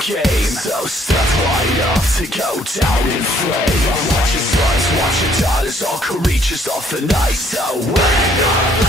game. So step right up to go down in flames Watch your sons, watch your daughters All creatures of the night. So wake up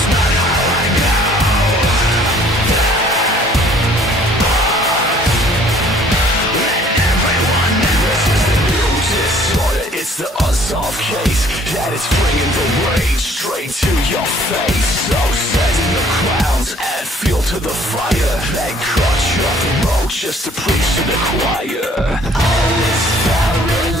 unsolved case that is bringing the rage straight to your face. So set in the crowns and fuel to the fire. And cut your throat just to preach to the choir. All is found